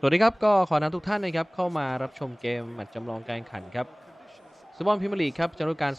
สวัสดีครับ ก็ขอนำทุกท่านนะครับเข้ามารับชมเกมแมตช์จำลองการแข่งขันครับซูบอลพรีเมียร์ลีกครับฤดูกาล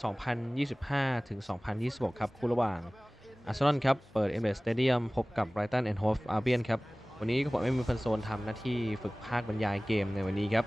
2025 ถึง 2026 ครับคู่ระหว่างอาร์เซนอลครับ เปิดเอเม a สเตเดียมพบกับไบรตันแอนด์โฮฟอาร์เบียนครับ วันนี้ก็ผมไม่มีพันโซนทำหน้าที่ฝึกภาคบรรยายเกมในวันนี้ครับ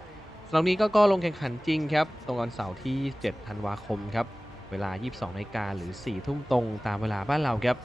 สำหรับนี้ก็ก็ลงแข่งขันจริงครับ ตรงวันเสาร์ที่ 7 ธันวาคมครับ เวลา 22นาฬิกาหรือ 4 ทุ่มตรงตามเวลาบ้านเราครับ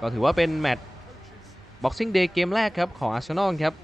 ก็ถือว่าเป็นแมตช์ Boxing Day เกมแรกครับของอาร์เซนอลครับ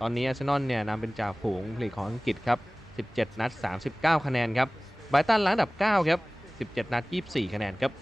ตอนนี้อาร์เซนอลเนี่ยนำเป็นจ่าฝูงลีกของอังกฤษครับ 17 นัด 39 คะแนนครับไบรตันล้างดับ 9 ครับ 17 นัด 24 คะแนนครับ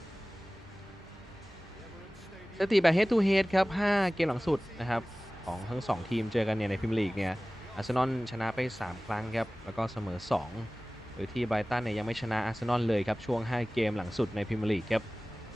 สถิติแบบ head to head ครับ 5 เกมหลังสุดนะครับของทั้ง 2 ทีมเจอกันเนี่ยในพรีเมียร์ลีกเนี่ยอาร์เซนอลชนะไป 3 ครั้งครับ แล้วก็เสมอ 2 โดยที่ไบรตันเนี่ยยังไม่ชนะอาร์เซนอลเลยครับ ช่วง 5 เกมหลังสุดในพรีเมียร์ลีกครับ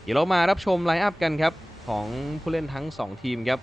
เดี๋ยวเรามารับชมไลน์อัพกันครับ ของผู้เล่นทั้ง 2 ทีมครับ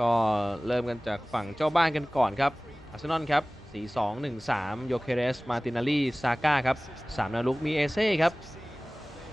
ก็เริ่มกันจากฝั่งเจ้าบ้านกันก่อนครับอาร์เซนอลครับ4 2 1 3โยเคเรส มาตินาลีซาก้าครับ3นาลุกมีเอเซ่ครับ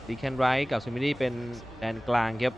ดีแคนไรท์กับซิมิลี่เป็นแดนกลางครับ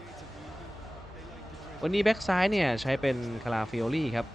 วันนี้แบ็กซ้ายเนี่ยใช้เป็นคาราฟิโอลี่ครับ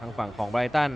ทางฝั่งของไบรตัน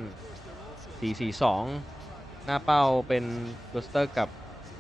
4 4 2 หน้าเป้าเป็นดูสเตอร์กับ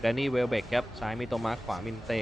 แดนนี่เวลเบกครับ ซ้ายมีโตมาขวามินเต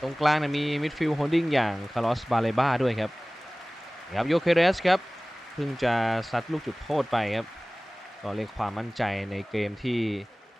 ตรงกลางนะมีมิดฟิลด์โฮลดิ้งอย่างคาร์ลอสบาเลบ้าด้วยครับครับโยเคเรสครับเพิ่งจะซัดลูกจุดโทษไปครับก็เรียกความมั่นใจในเกมที่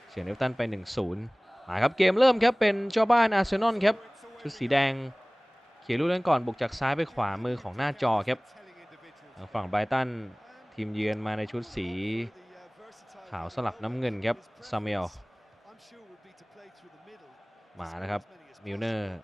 เฉือนเอฟตันไป 1-0 มาครับเกมเริ่มครับเป็นเจ้าบ้านอาร์เซนอลครับชุดสีแดงเขียนลูกเล่นก่อนบุกจากซ้ายไปขวามือของหน้าจอครับฝั่งไบรตันทีมเยือนมาในชุดสี ขาวสลับน้ำเงินครับซาเมลมานะครับมิลเนอร์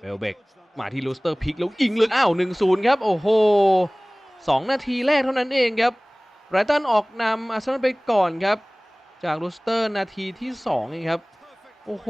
เบลเบกมาที่ลูสเตอร์พิกแล้วยิงเลยอ้าว1-0 ครับ โอ้โห 2 นาทีแรกเท่านั้นเองครับไบรตันออกนำอาร์เซนอลไปก่อนครับ จากลูสเตอร์นาทีที่2เองครับ โอ้โห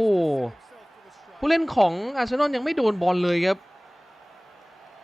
ผู้เล่นของอาร์เซนอลยังไม่โดนบอลเลยครับ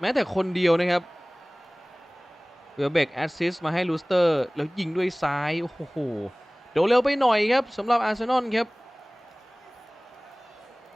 แม้แต่คนเดียวนะครับเบลเบกแอสซิสมาให้ลูสเตอร์แล้วยิงด้วยซ้าย โอ้โห เดี๋ยวเร็วไปหน่อยครับสำหรับอาร์เซนอลครับ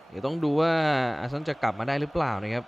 เดี๋ยวต้องดูว่าอาร์เซนอลจะกลับมาได้หรือเปล่านะครับ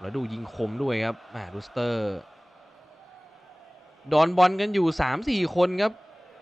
แล้วดูยิงคมด้วยครับแหมาดูสเตอร์ ดอนบอลกันอยู่ 3-4 คนครับ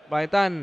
ไบรตัน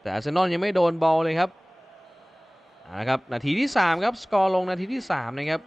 แต่อาร์เซนอลยังไม่โดนบอลเลยครับเอาละครับนาทีที่ 3 ครับ สกอร์ลงนาทีที่ 3 นะครับ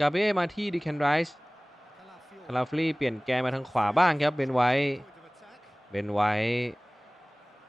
กาเบมาที่ดิแคนไรส์คาราฟลีเปลี่ยนแกมาทางขวาบ้างครับเบนไว้เบนไว้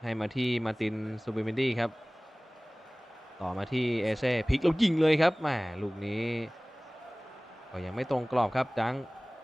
ให้มาที่มาตินซูบิเมนดี้ครับ ต่อมาที่เอเซ่พลิกแล้วยิงเลยครับแหมลูกนี้ ก็ยังไม่ตรงกรอบครับดัง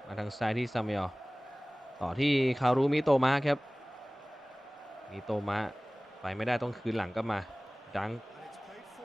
มาทางซ้ายที่ซาเมลต่อที่คารุมิโตมะครับ มิโตมะไปไม่ได้ต้องคืนหลังก็มา ดัง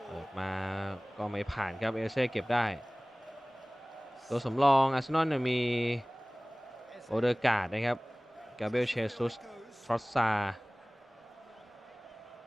เปิดมาก็ไม่ผ่านครับเอเซ่เก็บได้ ตัวสำรองอาร์เซนอลมีโอเดอร์การ์ดนะครับ กาเบลเชซุสฟรอสซา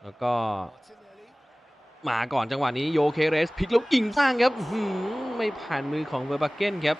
แล้วก็ มาก่อนจังหวะนี้โยเคเรสพลิกแล้วยิงสร้างครับไม่ผ่านมือของเวอร์บักเกนครับ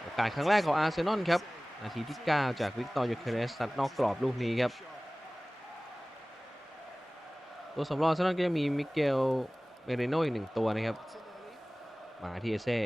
โอกาสครั้งแรกของอาร์เซนอลครับนาทีที่ 9 จากวิกตอร์โยเคเรสซัดนอกกรอบลูกนี้ครับ ตัวสำรองอาร์เซนอลก็จะมีมิเกลเมเรโนอีกหนึ่งตัวนะครับ มาที่เอเซ่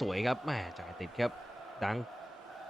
สวยครับแหมจ่ายติดครับ ดัง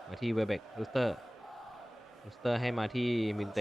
มาที่เวเบกลูสเตอร์ลูสเตอร์ให้มาที่มินเต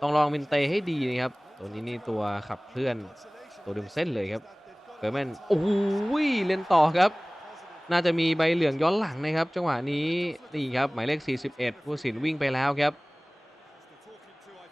ต้องลองมินเตให้ดีนะครับ ตัวนี้นี่ตัวขับเคลื่อนตัวดึงเส้นเลยครับเกิร์แมนโอ้ยเล่นต่อครับ น่าจะมีใบเหลืองย้อนหลังนะครับ จังหวะนี้นี่ครับหมายเลข 41 ผู้สินวิ่งไปแล้วครับ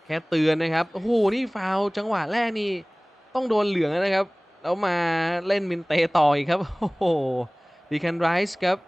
แค่เตือนนะครับโอ้โหนี่ฟาวจังหวะแรกนี่ต้องโดนเหลืองนะครับ แล้วมาเล่นมินเตต่ออีกครับโอ้โหดีแคนไรส์ครับ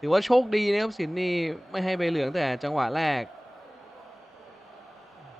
ถือว่าโชคดีนะครับสินนี่ไม่ให้ใบเหลืองแต่จังหวะแรก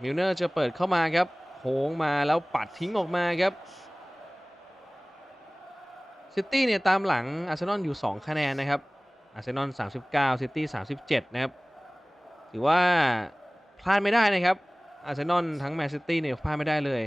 มิลเนอร์จะเปิดเข้ามาครับโค้งมาแล้วปัดทิ้งออกมาครับซิตี้เนี่ยตามหลังอาร์เซนอลอยู่ 2 คะแนนนะครับอาร์เซนอล39ซิตี้37 นะครับ ถือว่าพลาดไม่ได้นะครับอาร์เซนอลทั้งแมนซิตี้เนี่ยพลาดไม่ได้เลย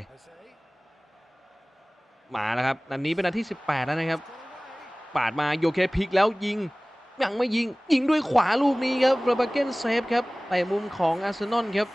มาแล้วครับนัดนี้เป็นนัดที่ 18 แล้วนะครับ ปาดมาโยเคพิกแล้วยิงยังไม่ยิง ยิงด้วยขวาลูกนี้ครับเรเบเกนเซฟครับเตะมุมของอาร์เซนอลครับ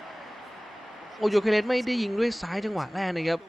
โอโยเคเลสไม่ได้ยิงด้วยซ้ายจังหวะแรกนะครับ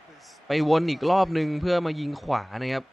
ไปวนอีกรอบหนึ่งเพื่อมายิงขวานะครับ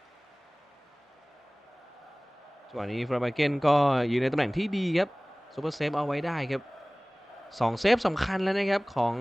จังก่อนนี้ฟราบาเกนก็อยู่ในตำแหน่งที่ดีครับซูเปอร์เซฟเอาไว้ได้ครับสองเซฟสำคัญแล้วนะครับของ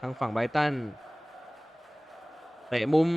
ทางฝั่งไบรตันเตะมุม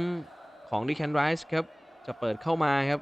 ของดิแคนไรส์ครับ จะเปิดเข้ามาครับ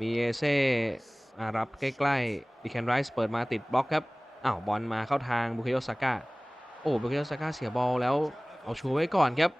มีเอเซ่มารับใกล้ๆดิแคนไรส์เปิดมาติดบล็อกครับ อ้าวบอลมาเข้าทางบุคโยซาก้า โอ้บุคโยซาก้าเสียบอลแล้วเอาชูไว้ก่อนครับ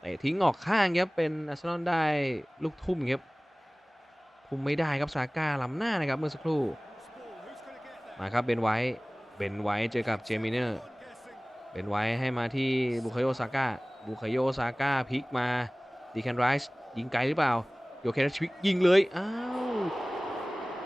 เตะทิ้งออกข้างครับเป็นอาร์เซนอลได้ลูกทุ่มครับคุมไม่ได้ครับซาก้าล้ำหน้านะครับเมื่อสักครู่มาครับเบนไว้เบนไว้เจอกับเจมิเนอร์เบนไว้ให้มาที่บุคโยซาก้าบุคโยซาก้าพลิกมาดีแคนไรส์ยิงไกลหรือเปล่าโยเคชวิกยิงเลยอ้าว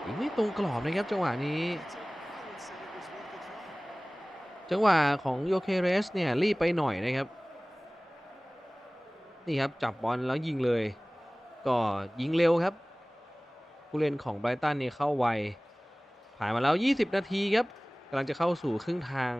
ยิงไม่ตรงกรอบนะครับจังหวะนี้ จังหวะของโยเคเรสเนี่ยรีบไปหน่อยนะครับ นี่ครับจับบอลแล้วยิงเลย ก็ยิงเร็วครับ ผู้เล่นของไบรตันเนี่ยเข้าไว ผ่านมาแล้ว 20 นาทีครับกำลังจะเข้าสู่ครึ่งทาง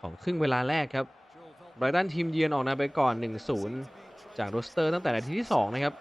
ของครึ่งเวลาแรกครับไบรตันทีมเยือนออกนำไปก่อน 1-0 จากโรสเตอร์ตั้งแต่นาทีที่ 2 นะครับ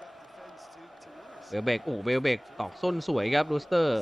เบลเบกโอ้เบลเบกตอกส้นสวยครับโรสเตอร์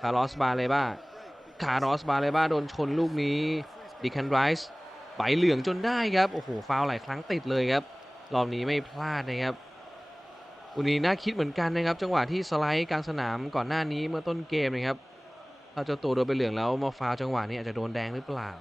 คาร์ลอสบาเลบ้า คาร์ลอสบาเลบ้าโดนชนลูกนี้ดิคันไรส์ไปเหลืองจนได้ครับ โอ้โห ฟาวหลายครั้งติดเลยครับ รอบนี้ไม่พลาดนะครับ อุนีน่าคิดเหมือนกันนะครับ จังหวะที่สไลด์กลางสนามก่อนหน้านี้เมื่อต้นเกมนะครับถ้าเจ้าตัวโดนใบเหลืองแล้วมาฟาวจังหวะนี้อาจจะโดนแดงหรือเปล่า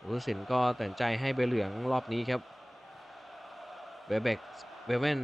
ผู้สินก็ตัดใจให้ใบเหลืองรอบนี้ครับเบเบกเบเวน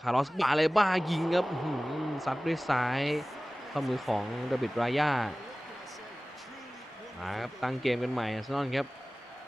คาร์ลอสบาเลบ้ายิงครับซัดด้วยซ้ายข้ามือของเดวิดรายา มาครับตั้งเกมกันใหม่อาร์เซนอลครับ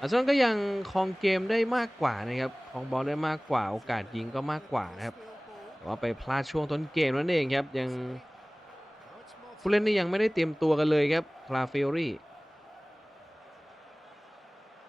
อาร์เซนอลก็ยังครองเกมได้มากกว่านะครับครองบอลได้มากกว่าโอกาสยิงก็มากกว่านะครับแต่ว่าไปพลาดช่วงต้นเกมนั่นเองครับยังผู้เล่นนี่ยังไม่ได้เตรียมตัวกันเลยครับคาราฟิอรี่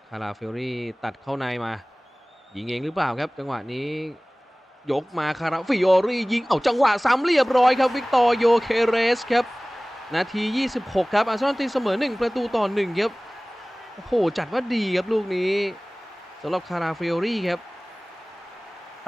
คาราฟิอรี่ตัดเข้าในมา ยิงเองหรือเปล่าครับ จังหวะนี้ยกมาคาราฟิโอรี่ยิงเอาจังหวะซ้ำเรียบร้อยครับ วิกตอร์โยเคเรสครับ นาที 26 ครับ อาร์เซนอลตีเสมอ 1 ประตูต่อ1ครับ โอ้โห จัดว่าดีครับลูกนี้สำหรับคาราฟิโอรี่ครับ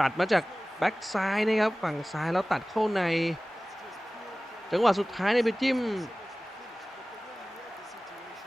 ตัดมาจากแบ็กซ้ายนะครับ ฝั่งซ้ายแล้วตัดเข้าใน จังหวะสุดท้ายเนี่ไปจิ้ม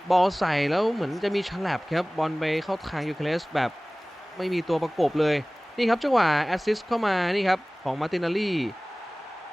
บอลใส่แล้วเหมือนจะมีฉลับครับ บอลไปเข้าทางยูเคเลสแบบไม่มีตัวประกบเลย นี่ครับจังหวะแอสซิสต์เข้ามานี่ครับของมาตินาลี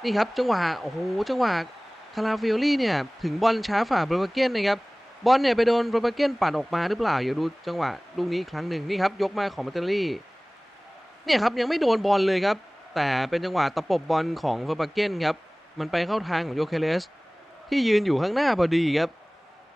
นี่ครับจังหวะโอ้โหจังหวะ คาราฟิโอลี่เนี่ยถึงบอลช้าฝ่าเบรเบเกนนะครับบอลเนี่ยไปโดนเบรเบเกนปัดออกมาหรือเปล่าอย่าดูจังหวะลูกนี้อีกครั้งหนึ่งนี่ครับยกมาของมาร์ตินาลีเนี่ยครับยังไม่โดนบอลเลยครับแต่เป็นจังหวะตะปบบอลของเบรเบเกนครับมันไปเข้าทางของโยเคเลสที่ยืนอยู่ข้างหน้าพอดีครับ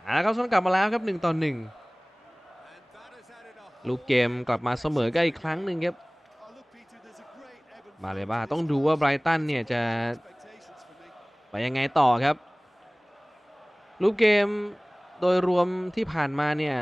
เอาครับซ้อนกลับมาแล้วครับ1ต่อ1ลูกเกมกลับมาเสมอกันอีกครั้งหนึ่งครับมาเลยบ้าต้องดูว่าไบรตันเนี่ยจะ ไปยังไงต่อครับลูกเกมโดยรวมที่ผ่านมาเนี่ย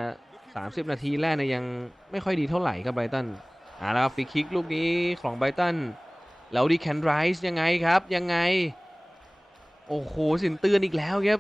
30 นาทีแรกเนี่ยยังไม่ค่อยดีเท่าไหร่ครับไบรตันเอาและครับฟรีคิกลูกนี้ของไบรตันแล้วดีแคนไรส์ยังไงครับยังไง โอ้โหสินเตือนอีกแล้วครับ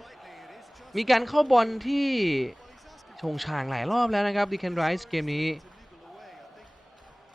มีการเข้าบอลที่ชงชางหลายรอบแล้วนะครับดิเคนไรส์เกมนี้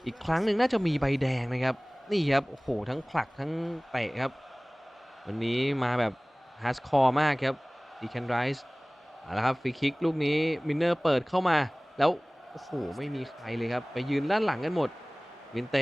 อีกครั้งหนึ่งน่าจะมีใบแดงนะครับ นี่ครับ โอ้โห ทั้งผลักทั้งเตะครับ วันนี้มาแบบฮาร์ดคอร์มากครับดิเคนไรส์เอาละครับฟรีคิกลูกนี้มินเนอร์เปิดเข้ามาแล้วโอ้โหไม่มีใครเลยครับ ไปยืนด้านหลังกันหมดมินเต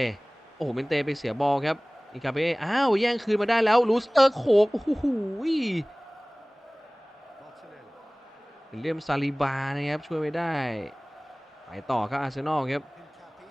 โอ้โหมินเตไปเสียบอลครับอิกาเบ้อ้าวแย่งคืนมาได้แล้วลูสเตอร์โขกโอ้โหวิลเลียมซาลิบานะครับช่วยไม่ได้ไปต่อครับอาร์เซนอลครับ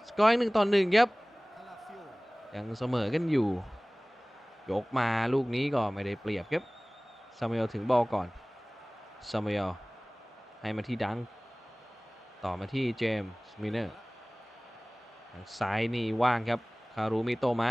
สกอร์หนึ่งต่อหนึ่งครับยังเสมอกันอยู่ ยกมาลูกนี้ก็ไม่ได้เปรียบครับซามูเอลถึงบอลก่อนซามูเอลให้มาที่ดัง ต่อมาที่เจมส์มิเนอร์ทางซ้ายนี่ว่างครับ คารุมิโตมะ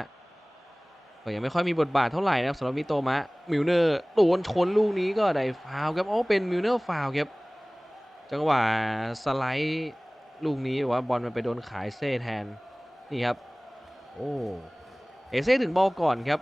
ก็ยังไม่ค่อยมีบทบาทเท่าไหร่นะครับสำหรับมิโตมะ มิลเนอร์โดนชนลูกนี้ก็ได้ฟาวครับโอ้เป็นมิลเนอร์ฟาวครับ จังหวะสไลด์ลูกนี้ว่าบอลมันไปโดนขายเซ่แทน นี่ครับ โอ้ เอเซ่ถึงบอลก่อนครับ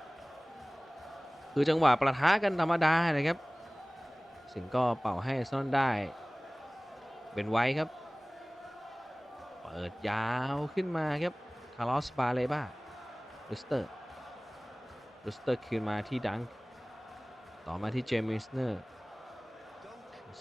คือจังหวะประทะกันธรรมดานะครับ สิงก็เป่าให้ซ่อนได้ เป็นไว้ครับ เปิดยาวขึ้นมาครับ คาร์ลอสบาเลบ้าลูสเตอร์ลูสเตอร์คืนมาที่ดัง ต่อมาที่เจมส์มิสเนอร์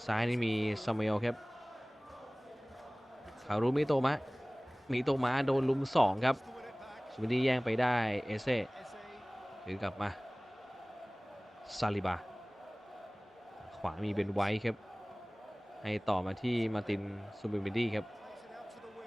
ซ้ายนี่มีซามูเอลครับคารุมิโตมะมิโตมะโดนลุมสองครับสมิดี้แย่งไปได้ เอเซ่ถือกลับมา ซาลิบา ขวามีเบนไวท์ครับ ให้ต่อมาที่มาตินซูบิมิดี้ครับ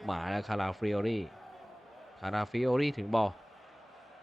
หมาและคาราฟริโอรี่คาราฟริโอรี่ถึงบอล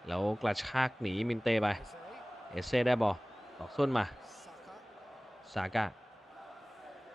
แล้วกระชากหนีมินเตไป เอเซ่ได้บอลตอกส้นมา ซาก้า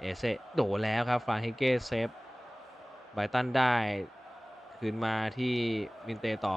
เอเซ่โดดแล้วครับฟรานเฮเก้เซฟไบตันได้ คืนมาที่มินเตต่อ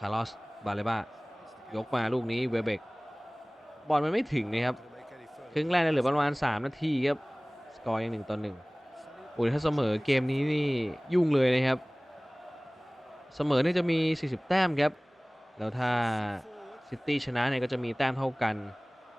คาร์ลอสบาเลบายกมาลูกนี้เวเบกบอลมันไม่ถึงนะครับ ครึ่งแรกเนี่ยเหลือประมาณ 3 นาทีครับ สกอร์ยังหนึ่งต่อหนึ่งโอ้ยถ้าเสมอเกมนี้นี่ยุ่งเลยนะครับ เสมอเนี่ยจะมี 40 แต้มครับ แล้วถ้าซิตี้ชนะเนี่ยก็จะมีแต้มเท่ากัน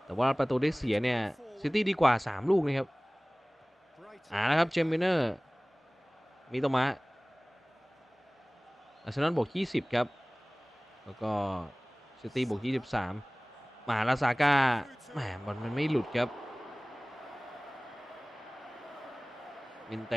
แต่ว่าประตูได้เสียเนี่ยซิตี้ดีกว่า 3 ลูกนะครับอ่านะครับเจมิเนอร์มีโตมะอาร์เซนอลบวก20 ครับ แล้วก็ซิตี้บวก 23มาลาซาก้าแหมบอลมันไม่หลุดครับมินเต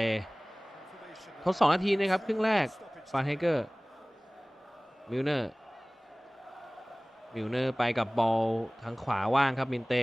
ทดสองนาทีนะครับ ครึ่งแรกฟานเฮเกอร์มิลเนอร์มิลเนอร์ไปกับบอลทางขวาว่างครับมินเต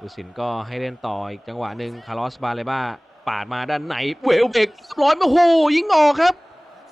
ดูสินก็ให้เล่นต่ออีกจังหวะหนึ่งคาร์ลอสบาเลบ้าปาดมาด้านไหนเวลเบกเรียบร้อยมาโอ้โหยิงออกครับ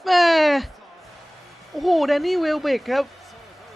แม่ โอ้โหแดนนี่เวลเบกครับ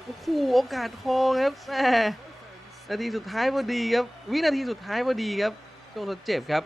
โอ้โหโอกาสทองครับแม่นาทีสุดท้ายพอดีครับ วินาทีสุดท้ายพอดีครับช่วงทดเจ็บครับ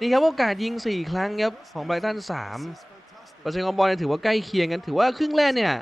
นี่ครับโอกาสยิง 4 ครั้งครับของไบรตัน3เปอร์เซ็นต์ของบอลถือว่าใกล้เคียงกัน ถือว่าครึ่งแรกเนี่ย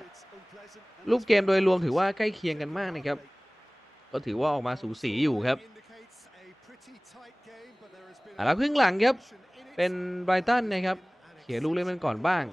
รูปเกมโดยรวมถือว่าใกล้เคียงกันมากนะครับ ก็ถือว่าออกมาสูสีอยู่ครับอะแล้วครึ่งหลังครับเป็นไบรตันนะครับเขียนลูกเล่นมันก่อนบ้าง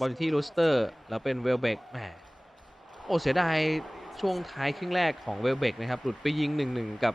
บอลอยู่ที่ลูสเตอร์ แล้วเป็นเวลเบกแหมโอ้เสียดายช่วงท้ายครึ่งแรกของเวลเบกนะครับ หลุดไปยิง 1-1 กับ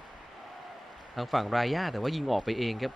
ทางฝั่งรายาแต่ว่ายิงออกไปเองครับ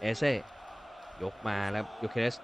เอเซ่ยกมาแล้วโยเคเรส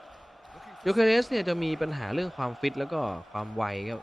โยเคเรสเนี่ยจะมีปัญหาเรื่องความฟิตแล้วก็ความไวครับ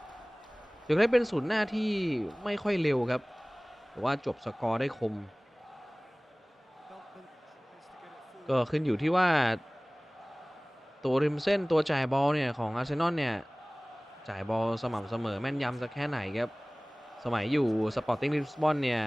โยเคเรสเป็นศูนย์หน้าที่ไม่ค่อยเร็วครับ แต่ว่าจบสกอร์ได้คม ก็ขึ้นอยู่ที่ว่า ตัวริมเส้นตัวจ่ายบอลเนี่ยของอาร์เซนอลเนี่ยจ่ายบอลสม่ำเสมอแม่นยำสักแค่ไหนครับ สมัยอยู่สปอร์ติ้งลิสบอนเนี่ย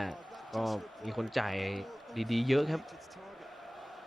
ก็มีคนจ่ายดีๆ เยอะครับ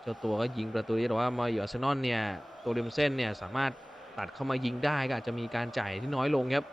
เจ้าตัวก็ยิงประตูได้แต่ว่ามาอยู่อาร์เซนอลเนี่ย ตัวริมเส้นเนี่ยสามารถตัดเข้ามายิงได้ก็อาจจะมีการจ่ายที่น้อยลงครับ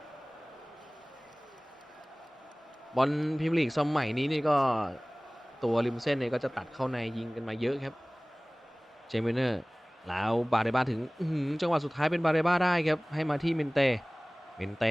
บอลพรีเมียร์ลีกสมัยนี้นี่ก็ตัวริมเส้นเนี่ยก็จะตัดเข้าในยิงกันมาเยอะครับ เจมิเนอร์ แล้วบาเรบาถึงจังหวะสุดท้ายเป็นบาเรบาได้ครับ ให้มาที่มินเตมินเต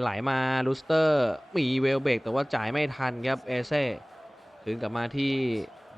ไหลมาลูสเตอร์ มีเวลเบกแต่ว่าจ่ายไม่ทันครับเอเซ่คืนกลับมาที่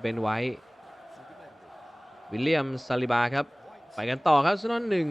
เบนไวท์วิลเลียมซาลิบาครับ ไปกันต่อครับซนอนหนึ่ง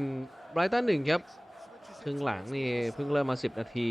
ไบรตันหนึ่งครับครึ่งหลังนี่เพิ่งเริ่มมา 10 นาที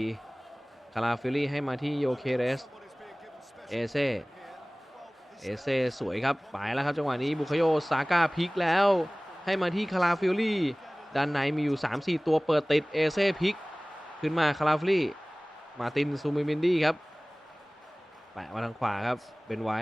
คาราฟิลี่ให้มาที่โยเคเรส เอเซ่เอเซ่สวยครับ ไปแล้วครับจังหวะนี้บุคโยซาก้าพลิกแล้ว ให้มาที่คาราฟิลลี่ด้านในมีอยู่ 3-4 ตัวเปิดติดเอเซ่พิก ขึ้นมาคาราฟิลลี่ มาตินซูมิมินดี้ครับแปะมาทางขวาครับเป็นไว้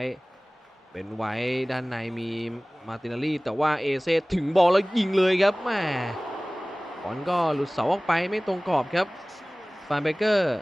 เป็นไว้ด้านในมีมาตินาลีแต่ว่าเอเซถึงบอลแล้วยิงเลยครับแม่บอลก็หลุดเสาออกไปไม่ตรงกรอบครับฟานเบเกอร์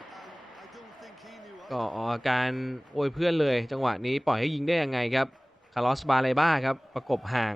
ก็ออกอาการโอยเพื่อนเลย จังหวะนี้ปล่อยให้ยิงได้ยังไงครับคาร์ลอสบาเลบ้าครับประกบห่าง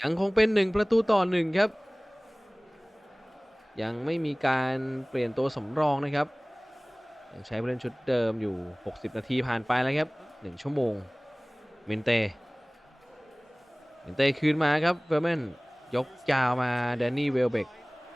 ยังคงเป็นหนึ่งประตูต่อหนึ่งครับ ยังไม่มีการเปลี่ยนตัวสำรองนะครับ ยังใช้ผู้เล่นชุดเดิมอยู่ 60 นาทีผ่านไปแล้วครับ 1 ชั่วโมงเมนเตเมนเตคืนมาครับเวลแมนยกยาวมาแดนนี่เวลเบก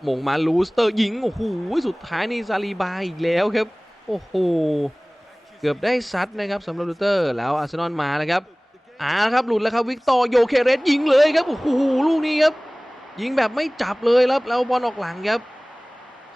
มงมาลูสเตอร์ยิง โอ้โห สุดท้ายนี่ซาลีบาอีกแล้วครับ โอ้โห เกือบได้ซัดนะครับสำหรับลูเตอร์แล้วอาร์เซนอลมาแล้วครับ อ่าครับหลุดแล้วครับวิกตอร์โยเคเรสยิงเลยครับโอ้โหลูกนี้ครับ ยิงแบบไม่จับเลยครับแล้วบอลออกหลังครับ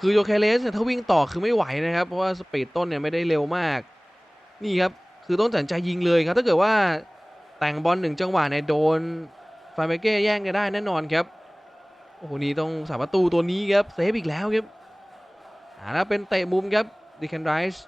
คือโยเคเลสเนี่ยถ้าวิ่งต่อคือไม่ไหวนะครับเพราะว่าสปีดต้นเนี่ยไม่ได้เร็วมาก นี่ครับคือต้องตัดใจยิงเลยครับ ถ้าเกิดว่าแต่งบอลหนึ่งจังหวะเนี่ยโดนฟาเบเก้แย่งกันได้แน่นอนครับโอ้โหนี่ต้องสาประตูตัวนี้ครับเซฟอีกแล้วครับอ่าแล้วเป็นเตะมุมครับดิคันไรส์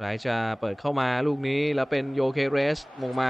ไรส์จะเปิดเข้ามาลูกนี้แล้วเป็นโยเคเรสมงมา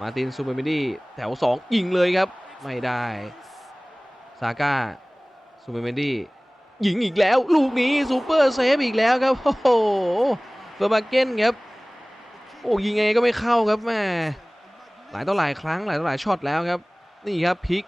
มาตินซูเปอร์มิดี้แถว 2 ยิงเลยครับ ไม่ได้ซาก้าซูเปอร์มิดี้ยิงอีกแล้ว ลูกนี้ซูเปอร์เซฟอีกแล้วครับ โอ้โหเบอร์บาเกนครับ โอ้ยิงไงก็ไม่เข้าครับแม่หลายต่อหลายครั้งหลายต่อหลายช็อตแล้วครับ นี่ครับพลิก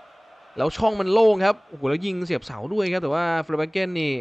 แล้วช่องมันโล่งครับโอ้โหแล้วยิงเสียบเสาด้วยครับแต่ว่าเฟรเบเกนนี่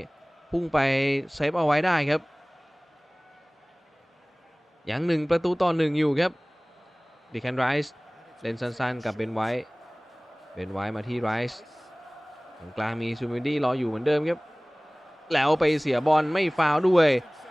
พุ่งไปเซฟเอาไว้ได้ครับ ยังหนึ่งประตูต่อหนึ่งอยู่ครับดิแคนไรส์เล่นสั้นๆกับเบนไวท์เบนไวท์มาที่ไรส์ตรงกลางมีซูมิดี้รออยู่เหมือนเดิมครับ แล้วไปเสียบอลไม่ฟาวล์ด้วย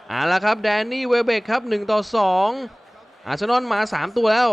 เอาละครับแดนนี่เวเบกครับ1ต่อ2อาร์เซนอลมา 3 ตัวแล้ว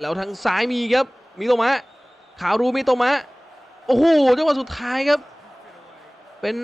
แล้วทางซ้ายมีครับมิโตมะขาวรูมิโตมะโอ้โหจังหวะสุดท้ายครับ เป็น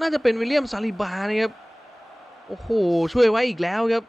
น่าจะเป็นวิลเลียมซาลิบานะครับโอ้โหช่วยไว้อีกแล้วครับ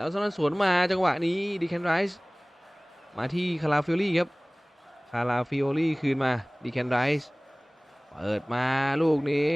แล้วสนันสวนมาจังหวะนี้ดีแคนไรส์มาที่คาราฟิโอลี่ครับคาราฟิโอลี่คืนมาดีแคนไรส์เปิดมาลูกนี้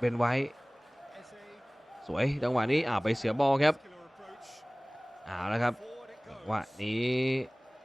เป็นไว้ สวยจังหวะนี้อ่าไปเสียบอลครับเอาแล้วครับจังหวะนี้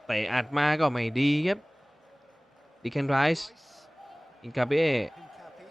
เตะอัดมาก็ไม่ดีครับดิแคนไรส์อินกาเบ้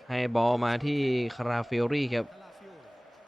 ให้บอลมาที่คาราฟิโอรี่ครับ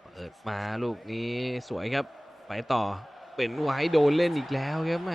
เปิดมาลูกนี้สวยครับ ไปต่อเป็นไว้โดนเล่นอีกแล้วครับแหม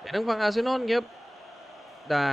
แต่ทางฝั่งอาร์เซนอลครับ ได้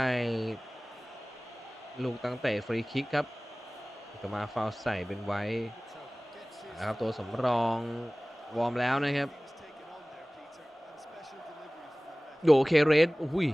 ลูกตั้งแต่ฟรีคิกครับก็มาฟาวใส่เป็นไว้นะครับตัวสำรองวอร์มแล้วนะครับโยเคเรสอุ้ย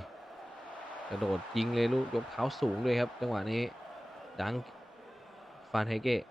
กระโดดยิงเลยลูกยกเท้าสูงเลยครับ จังหวะนี้ ดังฟานเฮเกะ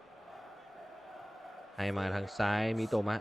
ให้มาทางซ้ายมิโตมะ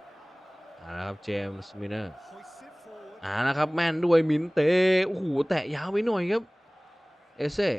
อ่านะครับเจมส์มินเนอร์อ่านะครับแม่นด้วยมินเตโอ้โหแตะยาวไปหน่อยครับเอเซ่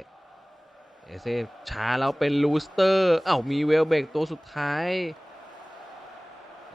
เอเซ่ช้าแล้วเป็นลูสเตอร์อ้าวมีเวลเบกตัวสุดท้าย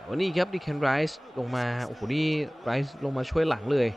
ว่านี่ครับดิแคนไรส์ลงมาโอ้โหนี่ไรส์ลงมาช่วยหลังเลย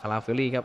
คาราเฟลลี่ครับ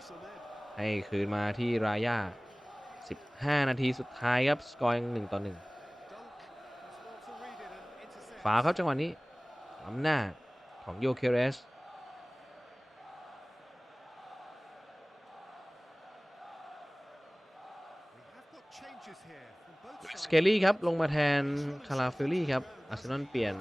ให้คืนมาที่รายา15 นาทีสุดท้ายครับ สกอร์ยัง1ต่อ1ฝาครับจังหวะนี้ล้ำหน้าของโยเคเรสสเกลลี่ครับ ลงมาแทนคาราเฟลลี่ครับอาร์เซนอลเปลี่ยน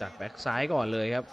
จากแบ็กซ้ายก่อนเลยครับ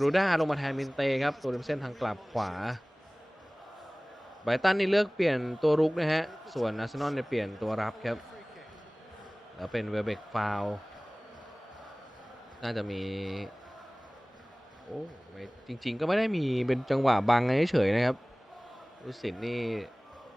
รูด้าลงมาแทนมินเตครับ ตัวริมเส้นทางกลับขวาไบตันนี่เลือกเปลี่ยนตัวรุกนะฮะ ส่วนอาร์เซนอลเนี่ยเปลี่ยนตัวรับครับ แล้วเป็นเวลเบกฟาวล์ น่าจะมี โอ้ไม่จริง ๆ ก็ไม่ได้มีเป็นจังหวะบังเฉยๆนะครับรู้สินนี่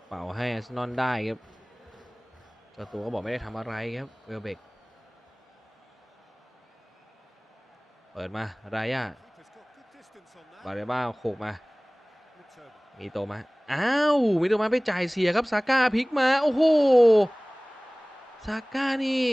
เป่าให้อาร์เซนอลได้ครับเจ้าตัวก็บอกไม่ได้ทำอะไรครับเวลเบกเปิดมารายาบาเรบ้าโขกมา มีโตมา อ้าว มีโตมาไปจ่ายเสียครับซาก้าพลิกมา โอ้โห ซาก้านี่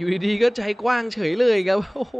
อยู่ดีๆก็ใจกว้างเฉยเลยครับโอ้โห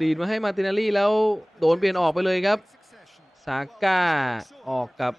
ดีดมาให้มาตินาลี่แล้วโดนเปลี่ยนออกไปเลยครับซาก้าออกกับ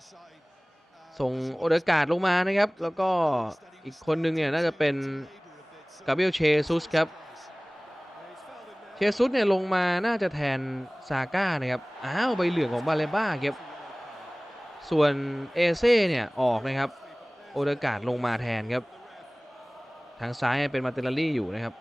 ส่งโอเดกาดลงมานะครับ แล้วก็อีกคนนึงเนี่ยน่าจะเป็นกาเบรียลเชซุสครับเชซุสเนี่ยลงมาน่าจะแทนซาก้านะครับอ้าวใบเหลืองของบาเลบ้าครับส่วนเอเซ่เนี่ยออกนะครับโอเดกาดลงมาแทนครับ ทางซ้ายเป็นมาเตลารี่อยู่นะครับ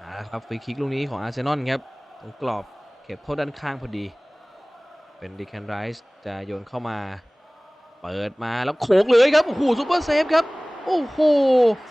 อาละครับฟรีคิกลูกนี้ของอาร์เซนอลครับตรงกรอบเขตโทษด้านข้างพอดี เป็นดิแคนไรส์จะโยนเข้ามา เปิดมาแล้วโขกเลยครับโอ้โหซูเปอร์เซฟครับโอ้โห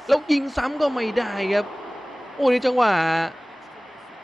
แล้วยิงซ้ำก็ไม่ได้ครับโอ้นี่จังหวะ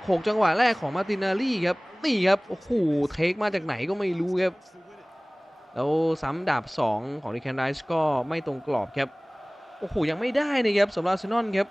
โขกจังหวะแรกของมาตินาลี่ครับนี่ครับโอ้โหเทคมาจากไหนก็ไม่รู้ครับแล้วซ้ำดาบ 2 ของดิแคนไรส์ก็ไม่ตรงกรอบครับ โอ้โห ยังไม่ได้นะครับสำหรับอาร์เซนอลครับ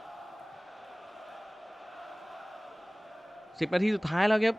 10นาทีสุดท้ายแล้วครับ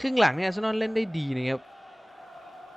ครึ่งหลังเนี่ยอาร์เซนอลเล่นได้ดีนะครับ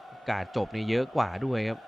โอกาสจบเนี่ยเยอะกว่าด้วยครับ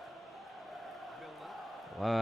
ว่า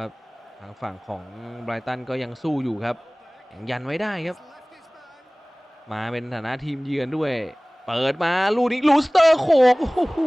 ทางฝั่งของไบรตันก็ยังสู้อยู่ครับยังยันไว้ได้ครับ มาเป็นฐานะทีมเยือนด้วย เปิดมาลูกนี้ลูสเตอร์โขกโอ้โห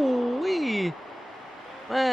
แม่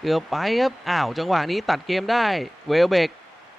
เกือบไปครับ อ้าวจังหวะนี้ตัดเกมได้ เวลเบก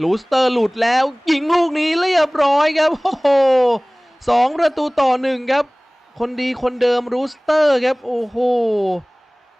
ลูสเตอร์หลุดแล้ว ยิงลูกนี้เรียบร้อยครับ โอ้โหสองประตูต่อหนึ่งครับ คนดีคนเดิมรูสเตอร์ครับ โอ้โห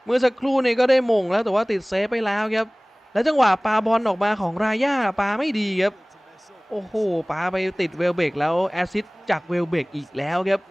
เมื่อสักครู่นี้ก็ได้มงแล้วแต่ว่าติดเซฟไปแล้วครับ แล้วจังหวะปาบอลออกมาของราย่าปาไม่ดีครับ โอ้โหปาไปติดเวลเบกแล้วแอซิสจากเวลเบกอีกแล้วครับ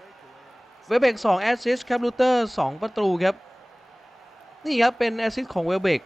เวลเบก2แอซิสครับลูเตอร์2ประตูครับ นี่ครับเป็นแอสซิสต์ของเวลเบก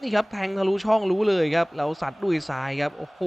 นี่ครับแทงทะลุช่องรู้เลยครับแล้วสัดด้วยซ้ายครับโอ้โห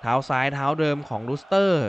เท้าซ้ายเท้าเดิมของลูสเตอร์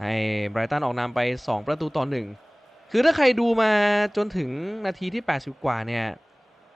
ให้ไบรตันออกนำไป 2 ประตูต่อ1คือถ้าใครดูมาจนถึงนาทีที่ 80 กว่าเนี่ย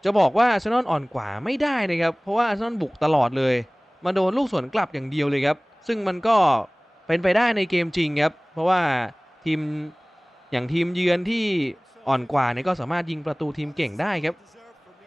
จะบอกว่าอาร์เซนอลอ่อนกว่าไม่ได้นะครับ เพราะว่าอาร์เซนอลบุกตลอดเลย มาโดนลูกสวนกลับอย่างเดียวเลยครับ ซึ่งมันก็เป็นไปได้ในเกมจริงครับ เพราะว่าทีมอย่างทีมเยือนที่ อ่อนกว่าเนี่ยก็สามารถยิงประตูทีมเก่งได้ครับ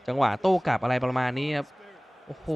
จังหวะโต้กลับอะไรประมาณนี้ครับโอ้โห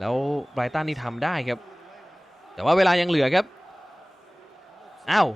แล้วไบรตันนี่ทำได้ครับ แต่ว่าเวลายังเหลือครับอ้าว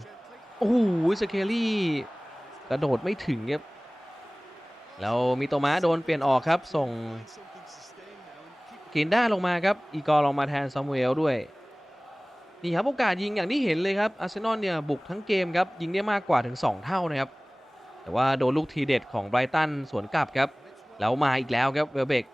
โอ้โหสเคลลี่กระโดดไม่ถึงครับแล้วมิโตมะโดนเปลี่ยนออกครับ ส่งกินด้าลงมาครับ อีกอร์ลงมาแทนซามูเอลด้วย นี่ครับโอกาสยิงอย่างที่เห็นเลยครับอาร์เซนอลเนี่ยบุกทั้งเกมครับ ยิงได้มากกว่าถึง 2 เท่านะครับ แต่ว่าโดนลูกทีเด็ดของไบรตันสวนกลับครับ แล้วมาอีกแล้วครับเวลเบก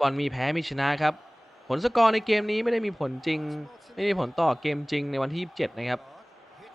บอลมีแพ้มีชนะครับ ผลสกอร์ในเกมนี้ไม่ได้มีผลจริง ไม่มีผลต่อเกมจริงในวันที่ 27 นะครับ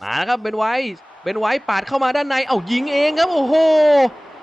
มาแล้วครับเบนไวท์เบนไวท์ปาดเข้ามาด้านใน เอายิงเองครับ โอ้โห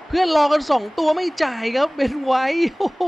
เพื่อนรอกัน 2 ตัวไม่จ่ายครับเบนไวท์โอ้โห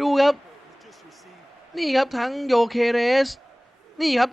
ดูครับ นี่ครับทั้งโยเคเรส นี่ครับ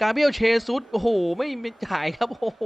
กาเบียลเชซุสโอ้โห ไม่ไม่จ่ายครับ โอ้โห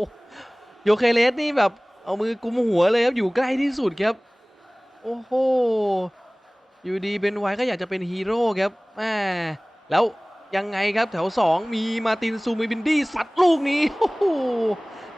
โยเคเรสนี่แบบ เอามือกุมหัวเลยครับ อยู่ใกล้ที่สุดครับ โอ้โห อยู่ดีเบนไวท์ก็อยากจะเป็นฮีโร่ครับแมแล้วยังไงครับแถว 2 มีมาตินซูมิบินดี้สัดลูกนี้โอ้โห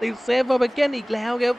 ติดเซฟเวอร์เบเกนอีกแล้วครับ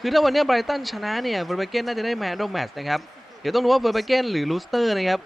คือถ้าวันนี้ไบรตันชนะเนี่ยเวอร์เบเกนน่าจะได้แมตช์ดอแมตช์นะครับ เดี๋ยวต้องดูว่าเวอร์เบเกนหรือลูสเตอร์นะครับ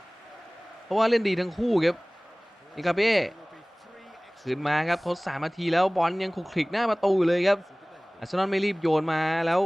เพราะว่าเล่นดีทั้งคู่ครับนี่ครับเป้ ขึ้นมาครับทดสามนาทีแล้วบอลยังคลุกคลิกหน้าประตูอยู่เลยครับอาร์เซนอลไม่รีบโยนมาแล้ว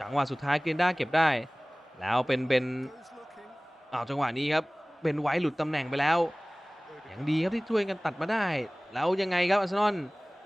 จังหวะสุดท้ายเกนด้าเก็บได้ แล้วเป็นเป็นอ้าวจังหวะนี้ครับเป็นไว้หลุดตำแหน่งไปแล้วอย่างดีครับที่ช่วยกันตัดมาได้ แล้วยังไงครับอาร์เซนอล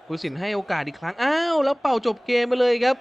ผู้สินให้โอกาสอีกครั้งอ้าวแล้วเป่าจบเกมไปเลยครับ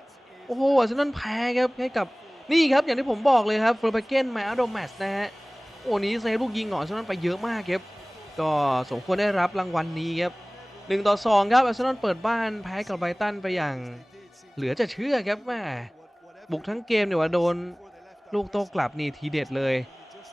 โอ้โหอาร์เซนอลแพ้ครับให้กับนี่ครับอย่างที่ผมบอกเลยครับเฟอร์เบเกนแมอาโดแมสนะฮะโอ้นี้เซฟลูกยิงของอาร์เซนอลไปเยอะมากครับ ก็สมควรได้รับรางวัลนี้ครับหนึ่งต่อสองครับอาร์เซนอลเปิดบ้านแพ้กับไบรตันไปอย่างเหลือจะเชื่อครับแม่บุกทั้งเกมเนี่ยว่าโดนลูกโต้กลับนี่ทีเด็ดเลย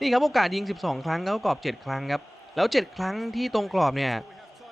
นี่ครับโอกาสยิง 12 ครั้งเขากรอบ 7 ครั้งครับ แล้ว 7 ครั้งที่ตรงกรอบเนี่ย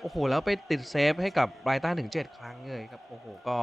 โอ้โหแล้วไปติดเซฟให้กับไบรตันถึง 7 ครั้งเลยครับโอ้โหก็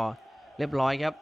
เรียบร้อยครับ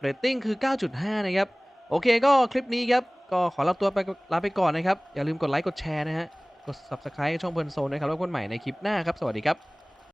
เรตติ้งคือ 9.5 นะครับ โอเคก็คลิปนี้ครับ ก็ขอลาตัวไปลาไปก่อนนะครับ อย่าลืมกดไลค์กดแชร์นะฮะ กด subscribe ช่องเพลินโซนนะครับ แล้วพบกันใหม่ในคลิปหน้าครับ สวัสดีครับ